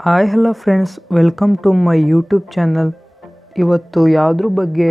Hi hello friends welcome to my YouTube channel ಇವತ್ತು ಯಾವುದ್ರ ಬಗ್ಗೆ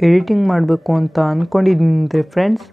ಎಡಿಟಿಂಗ್ ಮಾಡಬೇಕು ಅಂತ ಅಂದ್ಕೊಂಡಿದ್ದೀನಿ ಫ್ರೆಂಡ್ಸ್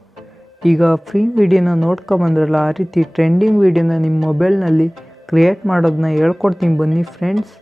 ಈಗ ಫ್ರೀ ವಿಡಿಯೋನ ನೋಡ್ಕೊಬಂದ್ರಲ್ಲ ಆ ರೀತಿ ಟ್ರೆಂಡಿಂಗ್ ವಿಡಿಯೋನ ನಿಮ್ಮ ಮೊಬೈಲ್ನಲ್ಲಿ ಕ್ರಿಯೇಟ್ ಮಾಡೋದನ್ನ ಹೇಳ್ಕೊಡ್ತೀನಿ ಬನ್ನಿ ಫ್ರೆಂಡ್ಸ್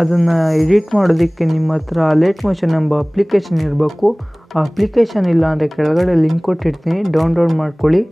ಅದನ್ನು ಎಡಿಟ್ ಮಾಡೋದಕ್ಕೆ ನಿಮ್ಮ ಹತ್ರ ಲೇಟ್ ಮೋಷನ್ ಎಂಬ ಅಪ್ಲಿಕೇಶನ್ ಇರಬೇಕು. ಆ ಅಪ್ಲಿಕೇಶನ್ ಇಲ್ಲ ಅಂದರೆ ಕೆಳಗಡೆ ಲಿಂಕ್ ಕೊಟ್ಟಿರ್ತೀನಿ. ಡೌನ್ಲೋಡ್ ಮಾಡ್ಕೊಳ್ಳಿ.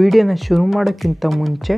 ವಿಡಿಯೋನ ಶುರು ಮಾಡೋಕ್ಕಿಂತ ಮುಂಚೆ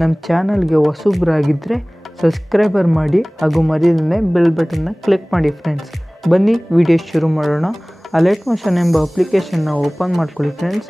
ನಮ್ಮ ಚಾನಲ್ಗೆ ಹೊಸಬ್ರಾಗಿದ್ದರೆ ಸಬ್ಸ್ಕ್ರೈಬರ್ ಮಾಡಿ ಹಾಗೂ ಮರಿಯದೇ ಬೆಲ್ ಬಟನ್ನ ಕ್ಲಿಕ್ ಮಾಡಿ ಫ್ರೆಂಡ್ಸ್ ಬನ್ನಿ, ವಿಡಿಯೋ ಶುರು ಮಾಡೋಣ. ಅಲರ್ಟ್ ಮೋಷನ್ ಎಂಬ ಅಪ್ಲಿಕೇಶನ್ನ ಓಪನ್ ಮಾಡ್ಕೊಳ್ಳಿ ಫ್ರೆಂಡ್ಸ್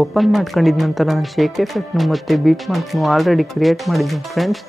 ಓಪನ್ ಮಾಡ್ಕೊಂಡಿದ ನಂತರ ನಾನು ಶೇಕ್ ಎಫೆಕ್ಟ್ನು ಮತ್ತು ಬೀಟ್ ಮಾರ್ಕ್ನು ಆಲ್ರೆಡಿ ಕ್ರಿಯೇಟ್ ಮಾಡಿದ್ದೀನಿ ಫ್ರೆಂಡ್ಸ್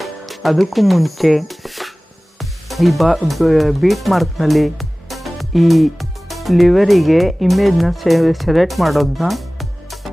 ಅದಕ್ಕೂ ಮುಂಚೆ ಈ ಬಾ ಬೀಟ್ ಮಾರ್ಕ್ನಲ್ಲಿ ಈ ಲಿವರಿಗೆ ಇಮೇಜ್ನ ಸೆಲೆಕ್ಟ್ ಮಾಡೋದನ್ನ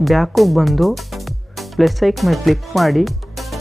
ಬ್ಯಾಕಿಗೆ ಬಂದು ಪ್ಲಸ್ ಐಕ್ ಮೇಲೆ ಕ್ಲಿಕ್ ಮಾಡಿ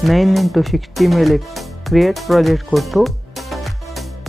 ನೈನ್ ಇಂಟು ಸಿಕ್ಸ್ಟಿ ಮೇಲೆ ಕ್ರಿಯೇಟ್ ಪ್ರಾಜೆಕ್ಟ್ ಕೊಟ್ಟು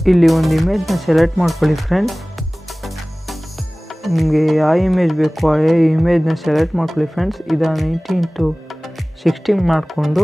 ಇಲ್ಲಿ ಒಂದು ಇಮೇಜ್ನ ಸೆಲೆಕ್ಟ್ ಮಾಡ್ಕೊಳ್ಳಿ ಫ್ರೆಂಡ್ಸ್ ನಿಮಗೆ ಯಾವ ಇಮೇಜ್ ಬೇಕು ಆ ಇಮೇಜ್ನ ಸೆಲೆಕ್ಟ್ ಮಾಡ್ಕೊಳ್ಳಿ ಫ್ರೆಂಡ್ಸ್ ಇದು ನೈಂಟಿ ಇಂಟು ಸಿಕ್ಸ್ಟಿ ಮಾಡಿಕೊಂಡು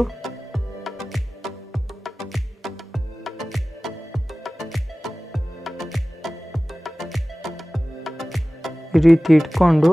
ಈ ರೀತಿ ಇಟ್ಕೊಂಡು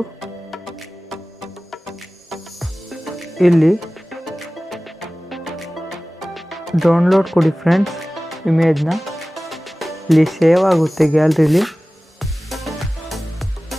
ಇಲ್ಲಿ ಡೌನ್ಲೋಡ್ ಕೊಡಿ ಫ್ರೆಂಡ್ಸ್ ಇಮೇಜ್ನ ಇಲ್ಲಿ ಸೇವ್ ಆಗುತ್ತೆ ಗ್ಯಾಲ್ರಿಲಿ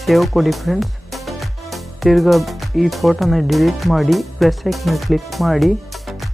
ಸೇವ್ ಕೊಡಿ ಫ್ರೆಂಡ್ಸ್ ತಿರ್ಗಾ ಈ ಫೋಟೋನ ಡಿಲೀಟ್ ಮಾಡಿ ಪ್ಲಸ್ ಮೇಲೆ ಕ್ಲಿಕ್ ಮಾಡಿ,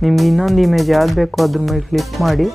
ನಿಮ್ಗೆ ಇನ್ನೊಂದು ಇಮೇಜ್ ಯಾವ್ದು ಬೇಕೋ ಅದ್ರ ಮೇಲೆ ಕ್ಲಿಕ್ ಮಾಡಿ.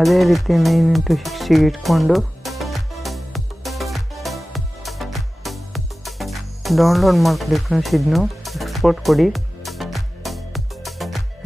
ಅದೇ ರೀತಿ ನೈನ್ ಇಂಟು ಸಿಕ್ಸ್ಟಿಗೆ ಇಟ್ಕೊಂಡು ಡೌನ್ಲೋಡ್ ಮಾಡ್ಕೊಡಿ ಫ್ರೆಂಡ್ಸ್ ಇದನ್ನು ಎಕ್ಸ್ಪೋರ್ಟ್ ಕೊಡಿ.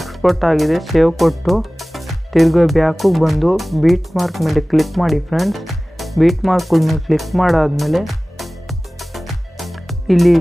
ಎಕ್ಸ್ಪೋರ್ಟ್ ಆಗಿದೆ ಸೇವ್ ಕೊಟ್ಟು. ತಿರ್ಗೋ ಬ್ಯಾಕು ಬಂದು ಬೀಟ್ ಮಾರ್ಕ್ ಮೇಲೆ ಕ್ಲಿಕ್ ಮಾಡಿ ಫ್ರೆಂಡ್ಸ್ ಬೀಟ್ ಮಾರ್ಕ್ ಮೇಲೆ ಕ್ಲಿಕ್ ಮಾಡಾದಮೇಲೆ ಇಲ್ಲಿ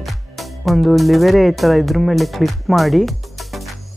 ಒಂದು ಲಿವೆರೆ ಈ ಥರ ಇದ್ರ ಮೇಲೆ ಕ್ಲಿಕ್ ಮಾಡಿ.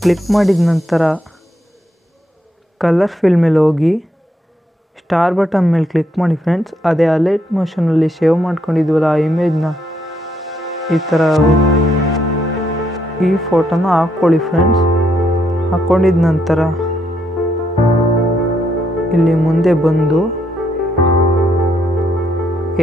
ಕ್ಲಿಕ್ ಮಾಡಿದ ನಂತರ ಕಲರ್ ಫಿಲ್ ಮೇಲೆ ಹೋಗಿ. ಸ್ಟಾರ್ ಬಟನ್ ಮೇಲೆ ಕ್ಲಿಕ್ ಮಾಡಿ ಫ್ರೆಂಡ್ಸ್ ಅದೇ ಅಲೈಟ್ ಮೋಷನಲ್ಲಿ ಸೇವ್ ಮಾಡ್ಕೊಂಡಿದ್ವಲ್ಲ ಆ ಇಮೇಜ್ನ ಈ ಥರ ಈ ಫೋಟೋನ ಹಾಕ್ಕೊಳ್ಳಿ ಫ್ರೆಂಡ್ಸ್. ಹಾಕ್ಕೊಂಡಿದ ನಂತರ ಇಲ್ಲಿ ಮುಂದೆ ಬಂದು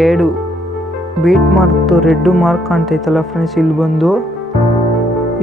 ಎರಡು ಬೀಟ್ ಮಾರ್ಕ್ದು ರೆಡ್ಡು ಮಾರ್ಕ್ ಕಾಣ್ತೈತಲ್ಲ ಫ್ರೆಂಡ್ಸ್ ಇಲ್ಲಿ ಬಂದು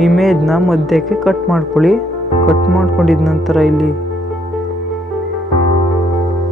ಇಮೇಜ್ನ ಮಧ್ಯಕ್ಕೆ ಕಟ್ ಮಾಡ್ಕೊಳ್ಳಿ. ಕಟ್ ಮಾಡ್ಕೊಂಡಿದ ನಂತರ ಇಲ್ಲಿ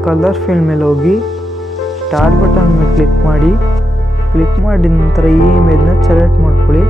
ಕಲರ್ ಫಿಲ್ ಮೇಲೆ ಹೋಗಿ ಸ್ಟಾರ್ ಬಟನ್ ಮೇಲೆ ಕ್ಲಿಕ್ ಮಾಡಿ. ಕ್ಲಿಕ್ ಮಾಡಿದ ನಂತರ ಈ ಇಮೇಜ್ನ ಸೆಲೆಕ್ಟ್ ಮಾಡ್ಕೊಳ್ಳಿ.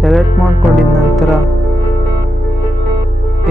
ಸೆಲೆಕ್ಟ್ ಮಾಡ್ಕೊಂಡಿದ ನಂತರ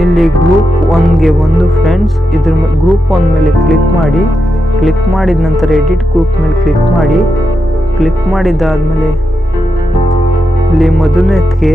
ಇಲ್ಲಿ ಗ್ರೂಪ್ ಒನ್ಗೆ ಒಂದು ಫ್ರೆಂಡ್ಸ್ ಇದ್ರ ಗ್ರೂಪ್ ಒನ್ ಮೇಲೆ ಕ್ಲಿಕ್ ಮಾಡಿ. ಕ್ಲಿಕ್ ಮಾಡಿದ ನಂತರ ಎಡಿಟ್ ಗ್ರೂಪ್ ಮೇಲೆ ಕ್ಲಿಕ್ ಮಾಡಿ. ಕ್ಲಿಕ್ ಮಾಡಿದ್ದಾದಮೇಲೆ ಇಲ್ಲಿ ಮೊದಲನೇದಕ್ಕೆ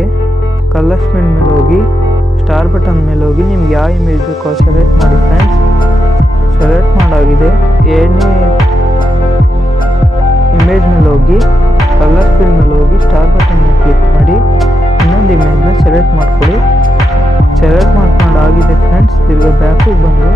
ಕಲರ್ಸ್ ಮೇಲೆ ಮೇಲೆ ಹೋಗಿ ಸ್ಟಾರ್ ಬಟನ್ ಮೇಲೆ ಹೋಗಿ ನಿಮ್ಗೆ ಯಾವ ಇಮೇಜ್ ಬೇಕೋ ಸೆಲೆಕ್ಟ್ ಮಾಡಿ ಫ್ರೆಂಡ್ಸ್ ಸೆಲೆಕ್ಟ್ ಮಾಡಾಗಿದೆ. ಎರಡನೇ ಇಮೇಜ್ ಮೇಲೆ ಹೋಗಿ ಕಲರ್ ಫಿಲ್ ಮೇಲೆ ಹೋಗಿ ಸ್ಟಾರ್ ಬಟನ್ ಮೇಲೆ ಕ್ಲಿಕ್ ಮಾಡಿ, ಇನ್ನೊಂದು ಇಮೇಜ್ನ ಸೆಲೆಕ್ಟ್ ಮಾಡ್ಕೊಳ್ಳಿ. ಸೆಲೆಕ್ಟ್ ಮಾಡ್ಕೊಂಡು ಆಗಿದೆ ಫ್ರೆಂಡ್ಸ್ ತಿರ್ಗ ಬ್ಯಾಕಿಗೆ ಬಂದು.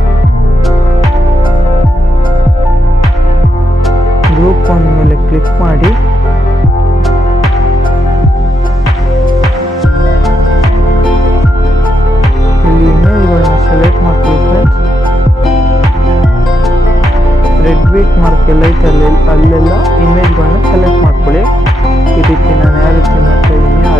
ಗ್ರೂಪ್ ಒನ್ ಮೇಲೆ ಕ್ಲಿಕ್ ಮಾಡಿ.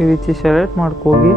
ಈ ರೀತಿ ಸೆಲೆಕ್ಟ್ ಮಾಡ್ಕೋಗಿ.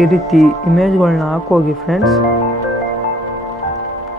ಈ ರೀತಿ ಇಮೇಜ್ಗಳನ್ನ ಹಾಕೋಗಿ ಫ್ರೆಂಡ್ಸ್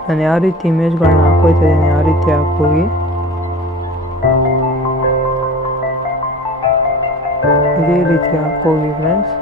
ನಾನು ಯಾವ ರೀತಿ ಇಮೇಜ್ಗಳನ್ನ ಹಾಕೋಯ್ತಾ ಇದ್ದೀನಿ ಯಾವ ರೀತಿ ಹಾಕೋಗಿ ಇದೇ ಬ್ಯಾಕ್ ಹೋಗಿ ಫ್ರೆಂಡ್ಸ್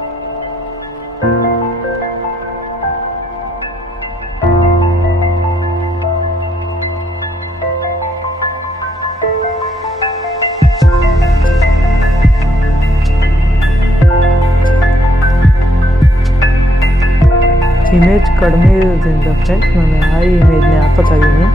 ಇಮೇಜ್ ಕಡಿಮೆ ಇರೋದ್ರಿಂದ ಫ್ರೆಂಡ್ಸ್ ನಾನು ಆ ಇಮೇಜ್ನ ಹಾಕೋತಾಗಿದ್ದೀನಿ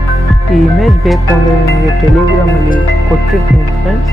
ಈ ಇಮೇಜ್ ಬೇಕು ಅಂದರೆ ನಿಮಗೆ ಟೆಲಿಗ್ರಾಮಲ್ಲಿ ಕೊಟ್ಟಿರ್ತೀನಿ ಫ್ರೆಂಡ್ಸ್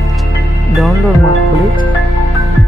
ಡೌನ್ಲೋಡ್ ಮಾಡ್ಕೊಳ್ಳಿ.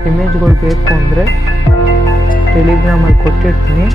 ಇಮೇಜ್ಗಳು ಬೇಕು ಅಂದರೆ ಟೆಲಿಗ್ರಾಮಲ್ಲಿ ಕೊಟ್ಟಿರ್ತೀನಿ.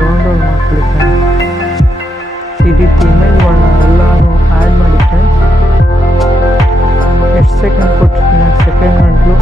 ಡೌನ್ಲೋಡ್ ಮಾಡ್ಕೊಳ್ಳಿ ಫ್ರೆಂಡ್ಸ್ ಈ ರೀತಿ ಇಮೇಜ್ಗಳನ್ನ ಎಲ್ಲಾನು ಆ್ಯಡ್ ಮಾಡಿ ಫ್ರೆಂಡ್ಸ್ ಎಷ್ಟು ಸೆಕೆಂಡ್ ಕೊಟ್ಟಿರ್ತೀನಿ ಸೆಕೆಂಡ್ ಗಂಟಲು.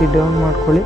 ರೀತಿ ಡೌನ್ ಮಾಡ್ಕೊಳ್ಳಿ.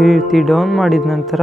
ಈ ರೀತಿ ಡೌನ್ ಮಾಡಿದ ನಂತರ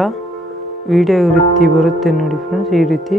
ವಿಡಿಯೋ ರೀತಿ ಬರುತ್ತೆ ನೋಡಿ ಫ್ರೆಂಡ್ಸ್ ಈ ರೀತಿ.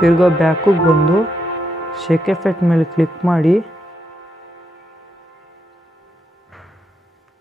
ತಿರ್ಗಾ ಬ್ಯಾಕಿಗೆ ಬಂದು ಶೇಕ್ ಎಫೆಕ್ಟ್ ಮೇಲೆ ಕ್ಲಿಕ್ ಮಾಡಿ.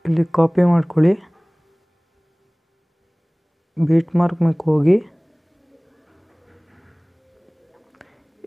ಇಲ್ಲಿ ಕಾಪಿ ಮಾಡ್ಕೊಳ್ಳಿ. ಬೀಟ್ ಮಾರ್ಕ್ ಮೇಲೆ ಹೋಗಿ.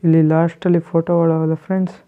ಇಲ್ಲಿ ಲಾಸ್ಟಲ್ಲಿ ಫೋಟೋಗಳವಲ್ಲ ಫ್ರೆಂಡ್ಸ್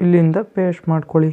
ಇಲ್ಲಿಂದ ಪೇಸ್ಟ್ ಮಾಡ್ಕೊಳ್ಳಿ.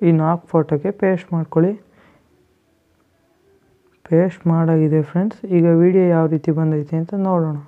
ಈ ನಾಲ್ಕು ಫೋಟೋಗೆ ಪೇಸ್ಟ್ ಮಾಡ್ಕೊಳ್ಳಿ. ಪೇಸ್ಟ್ ಮಾಡಾಗಿದೆ ಫ್ರೆಂಡ್ಸ್ ಈಗ ವಿಡಿಯೋ ಯಾವ ರೀತಿ ಬಂದೈತೆ ಅಂತ ನೋಡೋಣ.